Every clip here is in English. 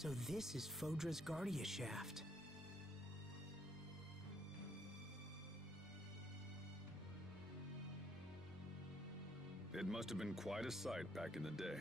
So this is Fodra's Guardia shaft. It must have been quite a sight back in the day.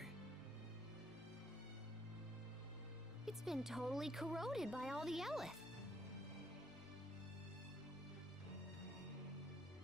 It's been totally corroded by all the Eleth.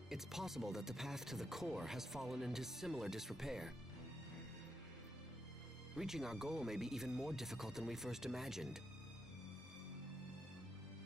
It's possible that the path to the core has fallen into similar disrepair. Reaching our goal may be even more difficult than we first imagined.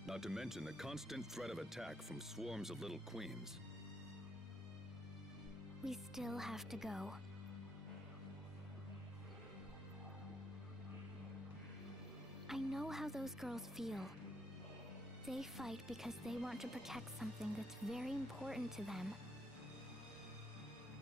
Not to mention the constant threat of attack from swarms of little queens. We still have to go. I know how those girls feel. They fight because they want to protect something that's very important to them.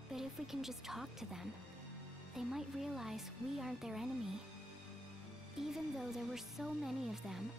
But if we can just talk to them, they might realize we aren't their enemy. Even though there were so many of them,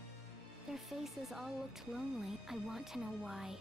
their faces all looked lonely. I want to know why.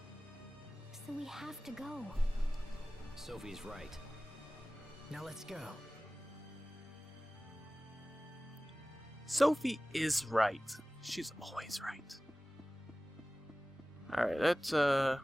So we have to go. Sophie's right. Now let's go. Sophie is right. She's always right. Alright, let's, uh...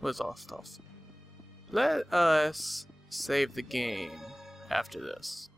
What's all stuff? Let us save the game after this.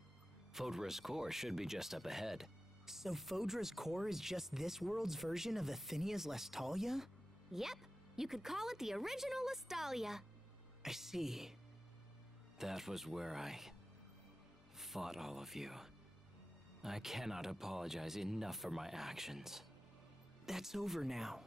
Fodra's core should be just up ahead. So Fodra's core is just this world's version of Ephinea's Lastalia? Yep, you could call it the original Lastalia. I see. That was where I fought all of you. I cannot apologize enough for my actions. That's over now.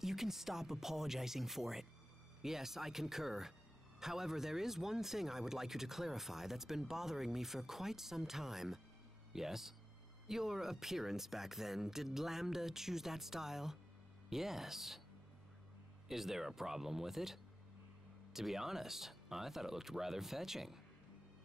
You can stop apologizing for it. Yes, I concur. However, there is one thing I would like you to clarify that's been bothering me for quite some time. Yes? Your appearance back then, did Lambda choose that style? Yes. Is there a problem with it? To be honest, I thought it looked rather fetching.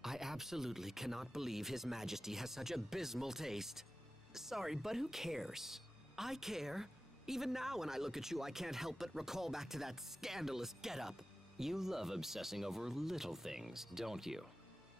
I absolutely cannot believe His Majesty has such abysmal taste. Sorry, but who cares? I care. Even now when I look at you, I can't help but recall back to that scandalous getup. You love obsessing over little things, don't you?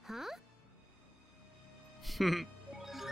Huh?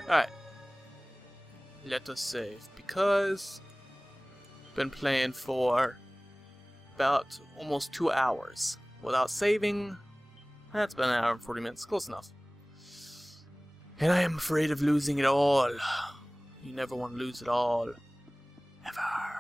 Alright. Let us save. Because been playing for about almost two hours. Without saving, that's been an hour and 40 minutes. Close enough. And I am afraid of losing it all. You never want to lose it all. Ever. Ever.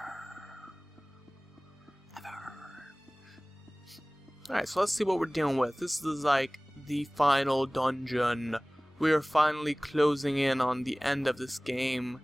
Alright, so let's see what we're dealing with. This is like the final dungeon. We are finally closing in on the end of this game.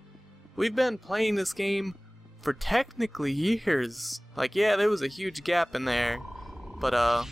We've been playing this game for technically years. Like, yeah, there was a huge gap in there. But, uh,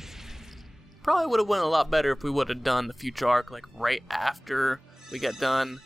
probably would have went a lot better if we would have done the future arc, like, right after we got done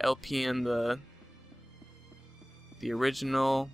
LP and the, the original.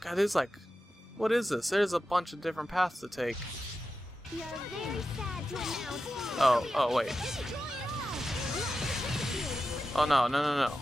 God, there's like, what is this? There's a bunch of different paths to take. We are very sad to announce. Oh, oh, wait. Oh, no, no, no, no.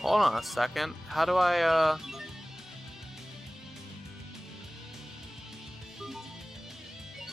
Hold on a second. How do I, uh...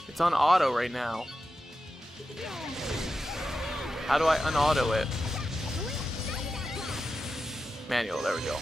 It's on auto right now. How do I unauto it? Manual, there we go.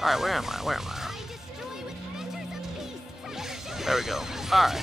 Alright, where am I? Where am I? I destroy with fetters of peace. There we go. Alright.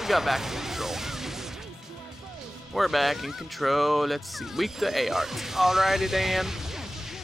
We got back in control. We're back in control. Let's see. Weak to AR. Alrighty, Dan.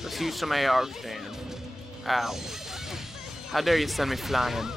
Let's use some ARs, Dan. Ow. How dare you send me flying?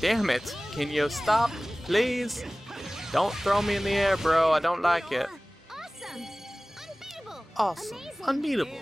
Damn it. Can you stop, please? Don't throw me in the air, bro. I don't like it. Awesome. Unbeatable. Awesome. Unbeatable.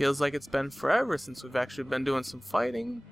Feels like it's been forever since we've actually been doing some fighting.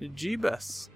Jeebus.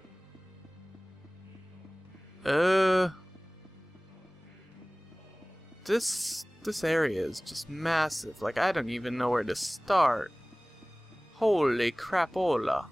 Uh. This this area is just massive. Like I don't even know where to start. Holy crapola.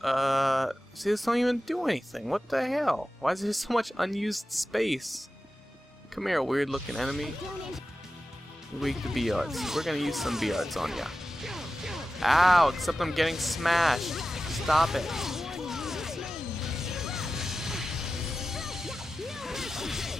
Uh, see, this don't even do anything. What the hell? Why is there so much unused space? Come here, weird looking enemy. Weak to B arts. We're gonna use some B arts on ya. Ow, except I'm getting smashed. Stop it.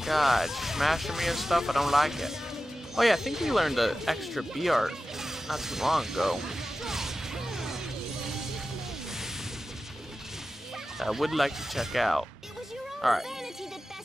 God, smashing me and stuff, I don't like it. Oh yeah, I think we learned an extra B art not too long ago. I would like to check out. Alright.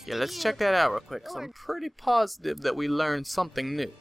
Yeah, let's check that out real quick. So I'm pretty positive that we learned something new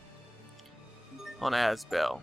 on Asbel.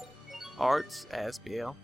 Arts, Asbel.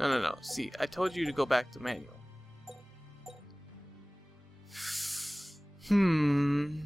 No, no, no. See, I told you to go back to manual. Hmm.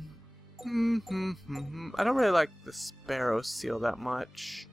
Hmm, hmm, hmm, hmm. I don't really like the Sparrow seal that much.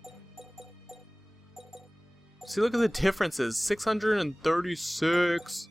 See, look at the differences. 636,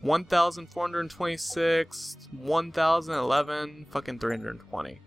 1,426, 1,011, fucking 320.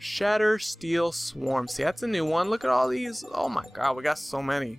Shatter Steel Swarm. See, that's a new one. Look at all these. Oh my god, we got so many.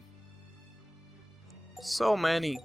So many.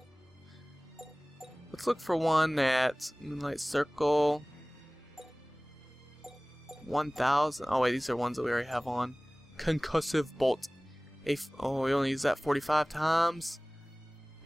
Let's look for one at Moonlight Circle. 1,000. Oh wait, these are ones that we already have on. Concussive Bolt. A oh, we only use that 45 times.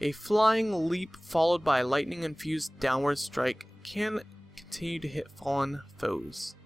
A flying leap followed by a lightning infused downward strike can continue to hit fallen foes.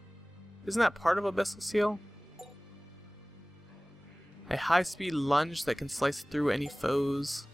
Isn't that part of a Abyssal Seal? A high-speed lunge that can slice through any foes.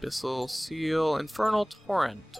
Abyssal Seal, Infernal Torrent.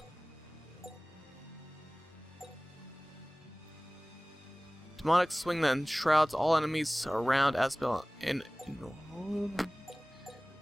Demonic swing that enshrouds all enemies around Asbel in, in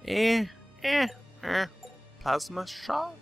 eh, eh, eh. Plasma shock.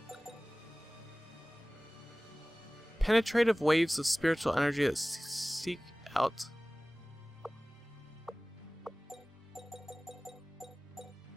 Penetrative waves of spiritual energy that seek out.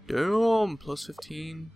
Damn, plus 15.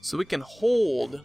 So we can hold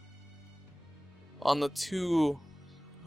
on the two,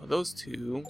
uh, those two.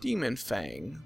Demon Fang.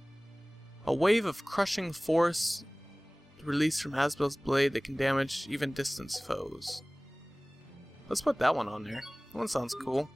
A wave of crushing force released from Asbel's blade that can damage even distance foes. Let's put that one on there. That one sounds cool.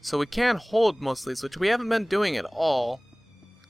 So we can hold most of these, which we haven't been doing at all.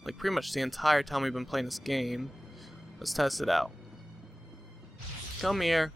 Like pretty much the entire time we've been playing this game. Let's test it out. Come here.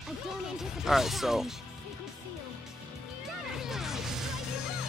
Alright, so.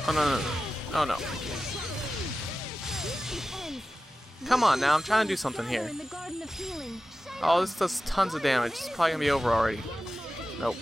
Oh, no, no, no. Oh, no. Come on now, I'm trying to do something here. Oh, this does tons of damage. It's probably gonna be over already. Nope.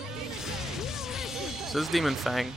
So this is Demon Fang.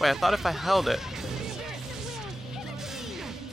Wait, I thought if I held it...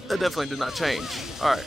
It definitely did not change. Alright.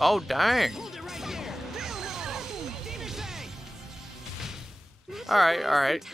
Oh, dang. Alright, alright.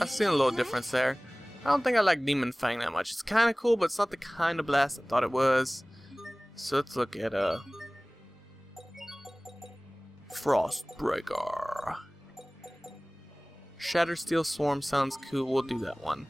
I've seen a little difference there. I don't think I like Demon Fang that much. It's kind of cool, but it's not the kind of blast I thought it was. So let's look at uh, Frostbreaker. Shatter Steel Swarm sounds cool. We'll do that one.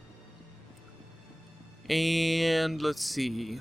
And let's see.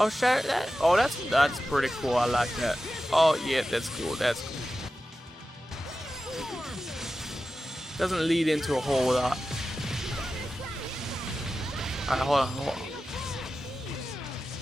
Oh, shatter that. Oh, that's that's pretty cool. I like that. Oh yeah, that's cool. That's cool. Doesn't lead into a whole lot. Alright, hold on, hold on.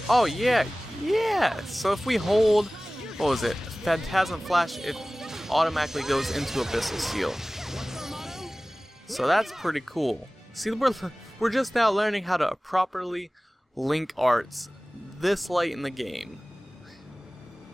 Oh yeah, yeah. So if we hold, what was it? Phantasm Flash, it automatically goes into Abyssal Seal. So that's pretty cool. See, we're we're just now learning how to properly link arts this late in the game.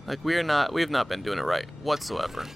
Like we're not, we've not been doing it right whatsoever.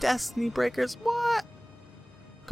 Destiny Breakers, what?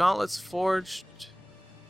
Gauntlets forged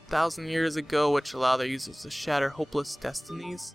thousand years ago, which allow their users to shatter hopeless destinies.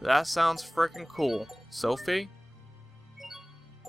That sounds freaking cool. Sophie?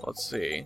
Let's see.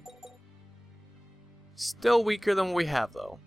Still weaker than we have, though.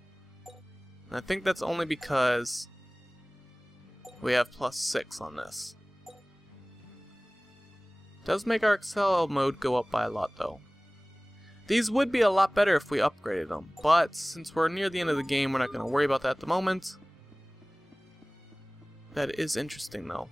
And I think that's only because we have plus 6 on this. Does make our Accel mode go up by a lot though. These would be a lot better if we upgraded them, but since we're near the end of the game, we're not going to worry about that at the moment. That is interesting though.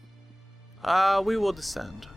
Uh, we will descend.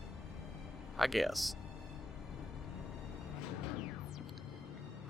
I guess.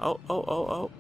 Oh, oh, oh, oh.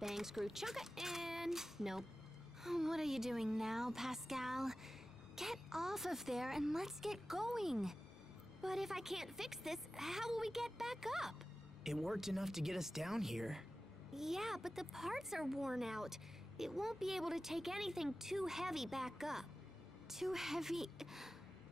Bang, screw, chunka, and nope. Oh, What are you doing now, Pascal? Get off of there and let's get going. But if I can't fix this, how will we get back up? It worked enough to get us down here. Yeah, but the parts are worn out. It won't be able to take anything too heavy back up. Too heavy?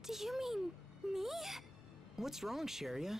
Do you mean me? What's wrong, Cheria?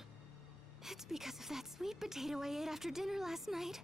It's because of that sweet potato I ate after dinner last night.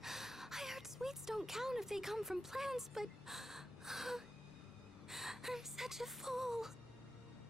I heard sweets don't count if they come from plants, but... I'm such a fool.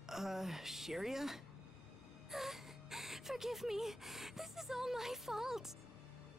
Uh, Cheria? Forgive me. This is all my fault.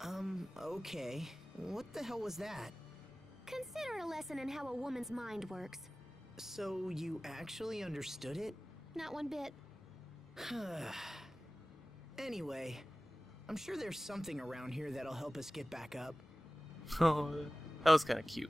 Um, okay. What the hell was that? Consider a lesson in how a woman's mind works. So, you actually understood it? Not one bit. anyway, I'm sure there's something around here that'll help us get back up. Oh, that was kind of cute.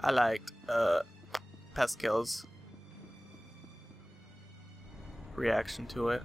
I liked uh, Pascal's reaction to it.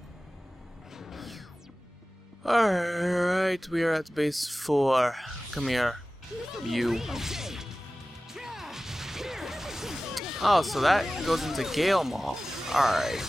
Alright, we are at base 4. Come here. You. Oh, so that goes into Gale Mall. Alright.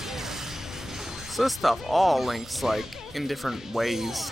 So this stuff all links, like, in different ways.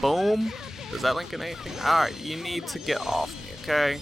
Boom. Does that link in anything? Alright, you need to get off me, okay?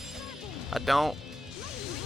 I don't...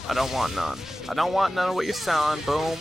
I don't want none. I don't want none of what you're selling. Boom.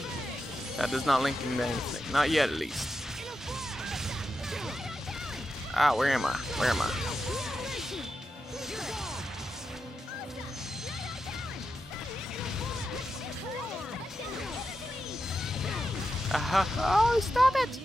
That does not link into anything. Not yet, at least. Ah, where am I? Where am I? Aha. Oh, stop it!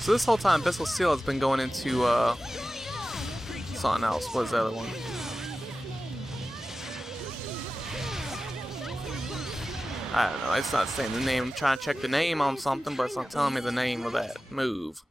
So this whole time, Abyssal Seal has been going into, uh, something else. What is the other one? I don't know, it's not saying the name. I'm trying to check the name on something, but it's not telling me the name of that move.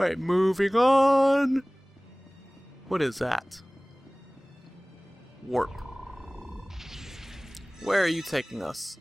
Alright, moving on. What is that? Warp. Where are you taking us?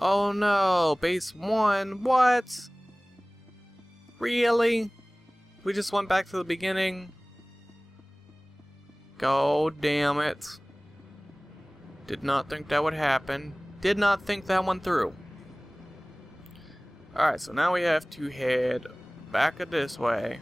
Oh no, base one, what? Really? We just went back to the beginning? God damn it. Did not think that would happen. Did not think that one through. Alright, so now we have to head back of this way.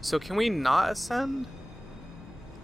So can we not ascend?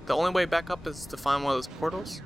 The only way back up is to find one of those portals?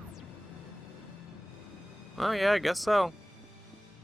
Oh yeah, I guess so.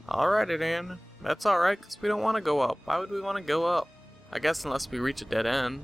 Alrighty then. That's alright, because we don't want to go up. Why would we want to go up? I guess unless we reach a dead end.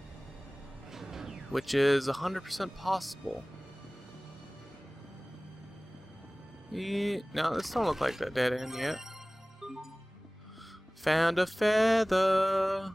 Which is 100% possible. Yeah, no, this don't look like that dead end yet. Found a feather.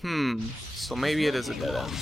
Hmm, so maybe it is a dead end.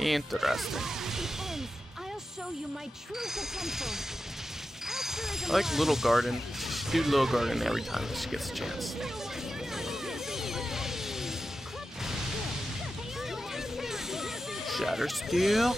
Interesting. I'll show you my true potential. I like Little Garden. Do Little Garden every time she gets a chance. Shatter Steel?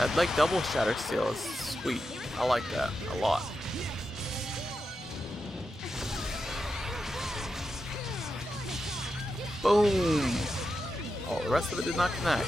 That like double Shatter Steel sweet. I like that a lot. Boom! Oh, the rest of it did not connect.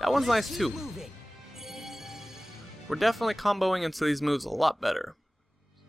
That one's nice too. We're definitely comboing into these moves a lot better.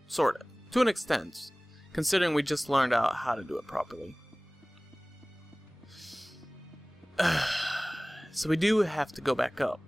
Sorta. To an extent. Considering we just learned out how to do it properly. so we do have to go back up.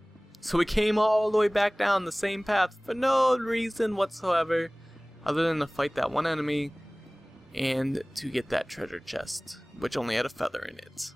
So we came all the way back down the same path for no reason whatsoever. Other than to fight that one enemy and to get that treasure chest, which only had a feather in it.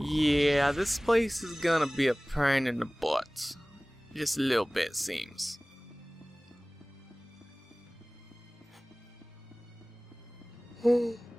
Yeah, this place is gonna be a pain in the butt. Just a little bit, seems.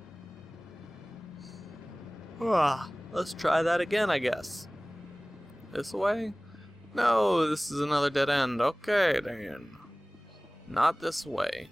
let's try that again, I guess. This way? No, this is another dead end. Okay, then. Not this way.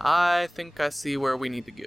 I think I see where we need to go.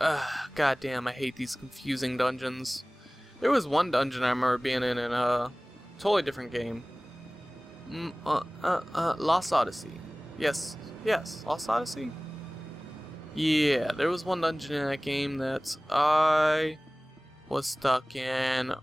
Ugh, goddamn, I hate these confusing dungeons. There was one dungeon I remember being in in a totally different game. Mm, uh, uh, uh, Lost Odyssey. Yes, yes, Lost Odyssey? Yeah, there was one dungeon in that game that I was stuck in.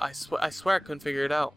I, sw I swear I couldn't figure it out.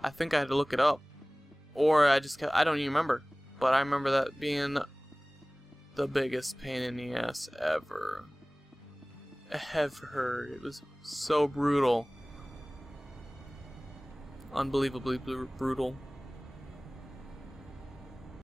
I think I had to look it up. Or I just kept, I don't even remember. But I remember that being the biggest pain in the ass ever. Ever. It was so brutal. Unbelievably brutal.